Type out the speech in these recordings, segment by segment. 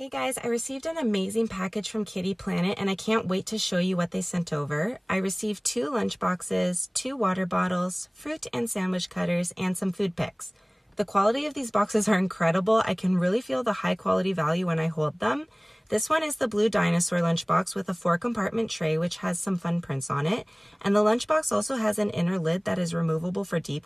Hey guys, I received an amazing package from Kiddy Planet and I can't wait to show you what they sent over. I received two lunch boxes, two water bottles, fruit and sandwich cutters, and some food picks. The quality of these boxes are incredible. I can really feel the high quality value when I hold them. This one is the Blue Dinosaur lunchbox with a four compartment tray which has some fun prints on it. And the lunchbox also has an inner lid that is removable for deep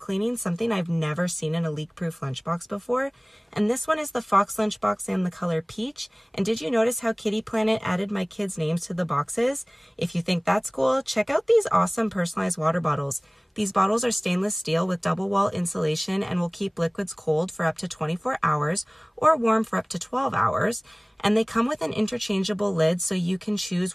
cleaning, something I've never seen in a leak proof lunchbox before. And this one is the Fox lunchbox in the color peach. And did you notice how Kiddy Planet added my kids' names to the boxes? If you think that's cool, check out these awesome personalized water bottles. These bottles are stainless steel with double wall insulation and will keep liquids cold for up to 24 hours or warm for up to 12 hours. And they come with an interchangeable lid so you can choose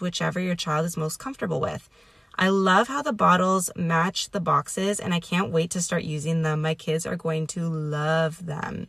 whichever your child is most comfortable with. I love how the bottles match the boxes and I can't wait to start using them. My kids are going to love them.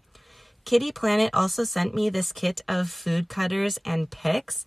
Kiddy Planet also sent me this kit of food cutters and picks.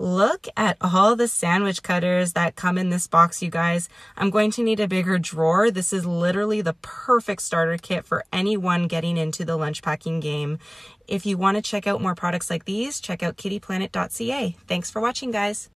Look at all the sandwich cutters that come in this box, you guys. I'm going to need a bigger drawer. This is literally the perfect starter kit for anyone getting into the lunch packing game. If you want to check out more products like these, check out kiddyplanet.ca. Thanks for watching, guys.